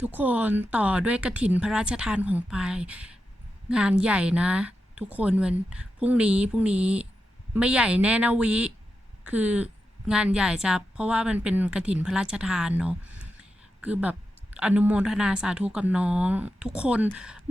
ทุกคนต่อด้วยกระถินพระราชทานของปายงานใหญ่นะ ทุกคนวันพรุ่งนี้พรุ่งนี้ไม่ใหญ่แน่นะวิ คืองานใหญ่จะเพราะว่ามันเป็นกระถินพระราชทานเนาะคือแบบอนุโมทนาสาธุกับน้อง ทุกคน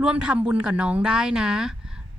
ร่วมทำบุญกับน้องได้นะ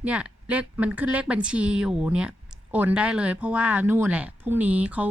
เนี่ยเลขมันขึ้นเลขบัญชีอยู่เนี่ยโอนได้เลย เพราะว่านู่นแหละพรุ่งนี้เขา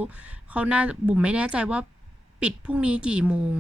เขาน่าบุ๋มไม่แน่ใจว่าปิดพรุ่งนี้กี่โมง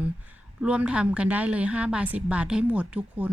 ร่วมทำกันได้เลยห้าบาทสิบาทได้หมดทุกคน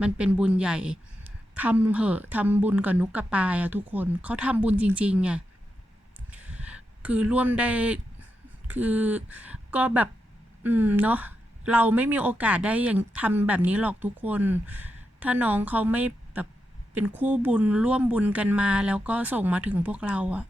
มันเป็นบุญใหญ่ทำเหอะทำบุญกับนุกกับปายอะทุกคนเขาทำบุญจริงๆไงคือร่วมได้คือก็แบบ อืมเนาะเราไม่มีโอกาสได้อย่างทำแบบนี้หรอกทุกคน ถ้าน้องเขาไม่แบบเป็นคู่บุญร่วมบุญกันมา แล้วก็ส่งมาถึงพวกเราอะ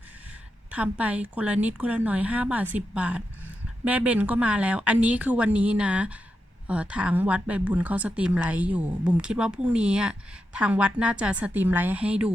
ทำไปคนละนิดคนละหน่อยห้าบาทสิบบาท แม่เบนก็มาแล้ว อันนี้คือวันนี้นะทางวัดใบบุญเขาสตรีมไลฟ์อยู่ บุ๋มคิดว่าพรุ่งนี้อะทางวัดน่าจะสตรีมไลฟ์ให้ดู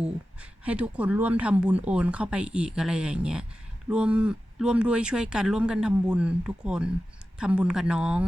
ให้ทุกคนร่วมทำบุญโอนเข้าไปอีกอะไรอย่างเงี้ย ร่วมร่วมด้วยช่วยกันร่วมกันทำบุญทุกคนทำบุญกับน้อง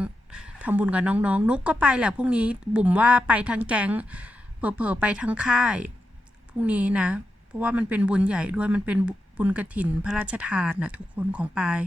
ทำบุญกับน้องๆนุกก็ไปแหละพรุ่งนี้บุ๋มว่าไปทั้งแก๊งเผลอๆไปทั้งค่ายพรุ่งนี้นะ เพราะว่ามันเป็นบุญใหญ่ด้วยมันเป็น บุญกระถินพระราชทานนะทุกคนของปาย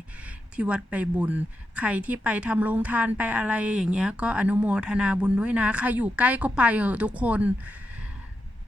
ที่วัดไปบุญ ใครที่ไปทำโรงทานไปอะไรอย่างเงี้ย ก็อนุโมทนาบุญด้วยนะ ใครอยู่ใกล้ก็ไปเถอะทุกคน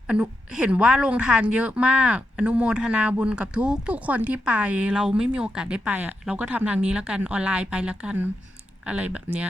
อนุเห็นว่าโรงทานเยอะมาก อนุโมทนาบุญกับทุกทุกคนที่ไป เราไม่มีโอกาสได้ไปอะ เราก็ทำทางนี้แล้วกันออนไลน์ไปแล้วกันอะไรแบบเนี้ย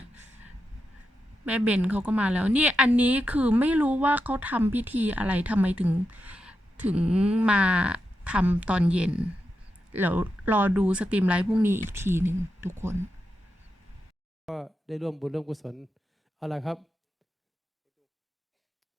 แม่เบนเขาก็มาแล้วนี่อันนี้คือไม่รู้ว่าเขาทำพิธีอะไรทำไมถึงถึงมา ทำตอนเย็น แล้วรอดูสตรีมไลฟ์พรุ่งนี้อีกทีหนึ่งทุกคน ก็ได้ร่วมบุญร่วมกุศล เอาละครับ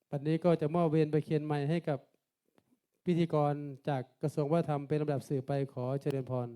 วันนี้ก็จะมอบเวรไปเคียนใหม่ให้กับพิธีกรจากกระทรวงวัฒนธรรมเป็นลำดับสื่อไปขอเจริญพร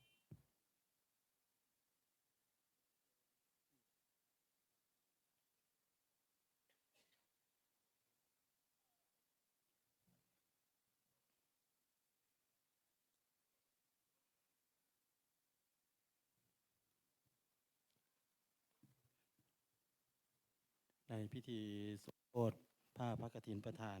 ในพิธีสมโภชผ้าพระกฐินประธาน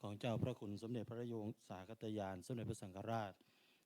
ของเจ้าพระคุณสมเด็จพระยงสากัตยาน สมเด็จพระสังฆราช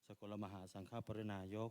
สกลมหาสังฆปรินายก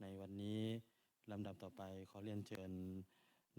ในวันนี้ลำดับต่อไปขอเรียนเชิญ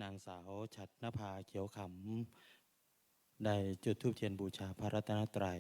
นางสาวฉัดนภาเขียวขำได้จุดธูปเทียนบูชาพระรัตนตรัย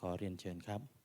ขอเรียนเชิญครับ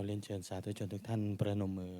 ขอเรียนเชิญสาธุชนทุกท่านประนมมือ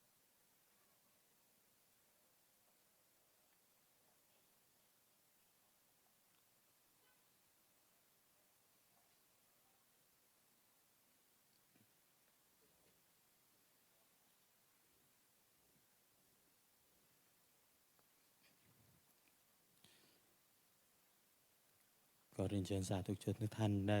ก็เรียนเชิญสาธุชนทุกท่านได้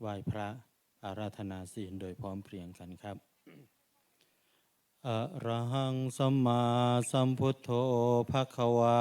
ไหว้พระอาราธนาศีลโดยพร้อมเพรียงกันครับอะระหังสัมมาสัมพุทโธภะคะวา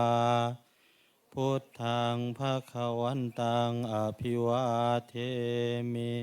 พุทธังภะคะวันตังอภิวาเทมิ